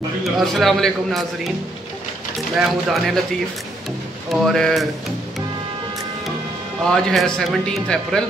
السلام علیکم ناظرین، میں ہوں دان لطیف اور آج ہے سیونٹینتھ اپریل،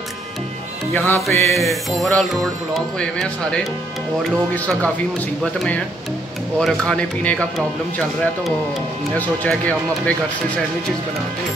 یہاں پہ اوور آل روڈ بلاک ہوئے ہوئے ہیں سارے اور لوگ اس وقت کافی مصیبت میں ہیں اور کھانے پینے کا پرابلم چل رہا ہے تو ہم نے سوچا کہ ہم اپنے گھر سے سینڈوچز بنا کے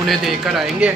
انہیں دے کر آئیں گے۔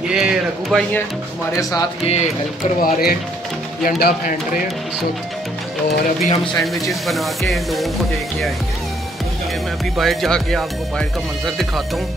یہ رگو بھائی ہیں، ہمارے ساتھ یہ ہیلپ کروا رہے ہیں، یہ انڈا پھینٹ رہے ہیں۔ اس وقت اور ابھی ہم سینڈوچز بنا کے لوگوں کو دے کے آئیں گے۔ میں ابھی باہر جا کے آپ کو باہر کا منظر دکھاتا ہوں۔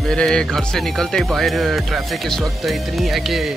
میرے گھر سے نکلتے ہی باہر ٹریفک اس وقت اتنی ہے کہ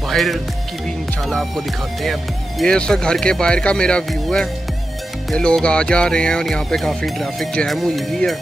باہر کی بھی انشاءاللہ آپ کو دکھاتے ہیں ابھی۔ یہ اس گھر کے باہر کا میرا ویو ہے۔ یہ لوگ آ جا رہے ہیں اور یہاں پہ کافی ٹریفک جیم ہوئی ہوئی ہے۔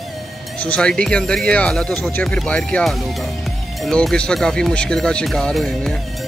سوسائٹی کے اندر یہ حال ہے تو سوچیں پھر باہر کیا حال ہوگا۔ لوگ اس وقت کافی مشکل کا شکار ہوئے ہوئے ہیں۔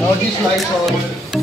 Now this lights on.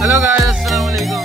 Hello guys السلام علیکم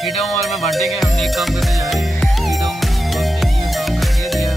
کیٹوں اور میں بانٹیں گے ہم نے ایک کام کرنے جا رہے ہیں کیٹوں میں کام کر کے دیا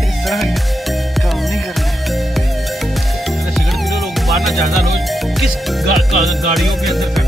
اس طرح کام نہیں کر رہے سگریٹ پیو لوگ بانٹنا چاہتا روز کس گاڑیوں کے اندر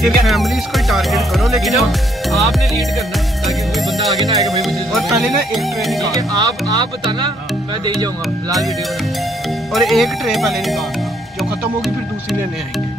صرف فیملیز کو ٹارگیٹ کرو لیکن آپ نے لیڈ کرنا تاکہ کوئی بندہ آگے نہ آئے گا بھائی مجھے اور پہلے نا ایک ٹرین آپ آپ بتانا میں دے جاؤں گا لال ویڈیو بنا اور ایک ٹرین پہلے نکال جو ختم ہوگی پھر دوسری لینے آئیں گے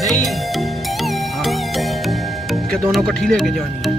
نہیں ہاں کہ دونوں کٹھی لے کے جانی ہے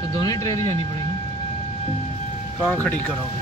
تو دونوں ہی جانی پڑیں گی کہاں کھڑی کرو گے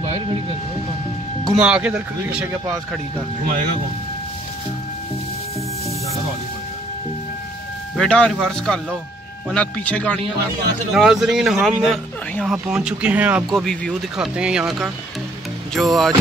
باہر کھڑی کر دو گھما کے ادھر رکشے کے پاس کھڑی کر گھمائے گا کون پڑے بیٹا ریورس کر لو ورنہ پیچھے گاڑیاں ناظرین، ہم یہاں پہنچ چکے ہیں۔ آپ کو ابھی ویو دکھاتے ہیں یہاں کا، جو آج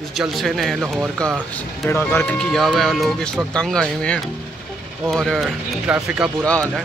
اس جلسے نے لاہور کا بیڑا غرق کیا ہوا ہے۔ لوگ اس وقت تنگ آئے ہوئے ہیں اور ٹریفک کا برا حال ہے۔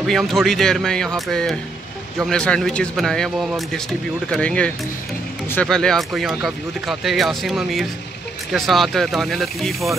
ابھی ہم تھوڑی دیر میں یہاں پہ جو ہم نے سینڈوچز بنائے ہیں، وہ ہم ڈسٹریبیوٹ کریں گے۔ اس سے پہلے آپ کو یہاں کا ویو دکھاتے ہیں۔ یاسم امیر کے ساتھ دان لطیف اور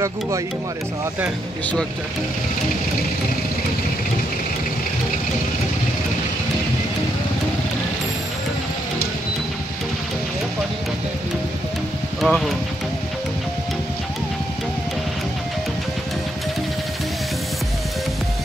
رگو بھائی ہمارے ساتھ ہیں۔ اس وقت آہو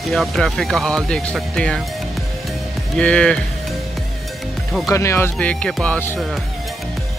یہ آپ ٹریفک کا حال دیکھ سکتے ہیں یہ ٹھوکر نیاز بیگ کے پاس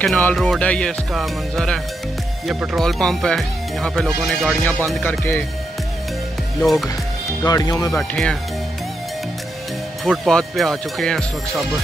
کنال روڈ ہے یہ اس کا منظر ہے یہ پٹرول پمپ ہے یہاں پہ لوگوں نے گاڑیاں بند کر کے لوگ گاڑیوں میں بیٹھے ہیں فٹ پاتھ پہ آ چکے ہیں اس وقت سب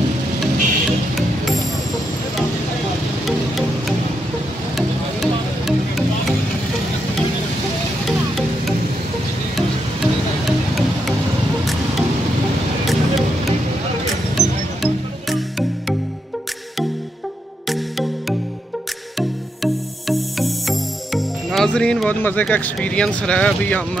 ناظرین، بہت مزے کا ایکسپیرینس رہا ابھی ہم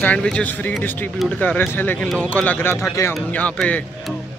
سینڈوچز فری ڈسٹریبیوٹ کر رہے تھے، لیکن لوگوں کو لگ رہا تھا کہ ہم یہاں پہ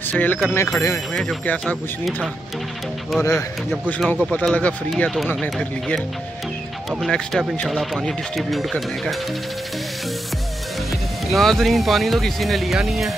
سیل کرنے کھڑے ہوئے ہیں، جبکہ ایسا کچھ نہیں تھا۔ اور جب کچھ لوگوں کو پتہ لگا فری ہے، تو انہوں نے پھر لیے۔ اب نیکسٹ اسٹیپ انشاءاللہ پانی ڈسٹریبیوٹ کرنے کا۔ ناظرین، پانی تو کسی نے لیا نہیں ہے۔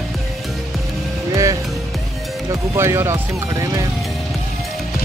یہ رگو بھائی اور آسم کھڑے ہوئے ہیں۔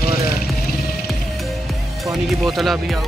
اور پانی کی بوتل ابھی آ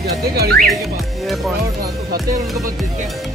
جاتے گاڑی گاڑی کے پاس یہ پانی اٹھاتے ہیں ان کو بس دیکھتے ہیں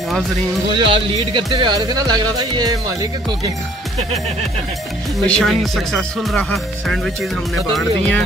ناظرین وہ جو آپ لیڈ کرتے ہوئے آ رہے تھے نا لگ رہا تھا یہ مالک ہے کھوکے کا مشن سکسیسفل رہا سینڈوچز ہم نے بانٹ دی ہیں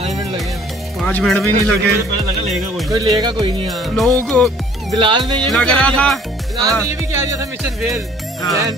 پانچ منٹ بھی نہیں لگے پہلے لگا لے گا کوئی کوئی لے گا کوئی نہیں ہاں لوگوں کو بلال نے یہ بھی لگ کہہ رہا دیا تھا۔ بلال نے یہ بھی کہہ دیا تھا مشن فیل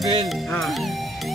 فیل ہاں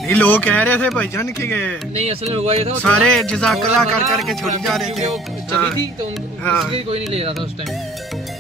نہیں لوگ کہہ رہے تھے بھائی جان کہ نہیں اصل میں ہوا یہ تھا سارے جزاک اللہ کر کر کے چھوڑی جا رہے تھے۔ وہ ہاں۔ چلی تھی تو ان- ہاں۔ اس لیے کوئی نہیں لے رہا تھا اس ٹائم۔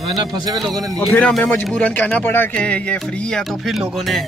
ورنہ پھنسے ہوئے لوگوں نے اور لیے پھر ہمیں مجبوراً کہنا پڑا کہ یہ فری ہے تو پھر لوگوں نے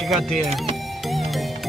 کیا کہتے ہیں؟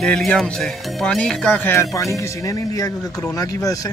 لے لیا ہم سے۔ پانی کا خیر پانی کسی نے نہیں لیا کیونکہ کرونا کی وجہ سے۔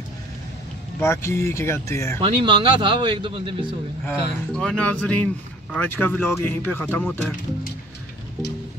باقی کیا کہتے ہیں؟ پانی مانگا تھا وہ ایک دو بندے مس ہو گئے۔ ہاں۔ اور ناظرین آج کا ولاگ یہیں پہ ختم ہوتا ہے۔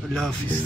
اللہ حافظ۔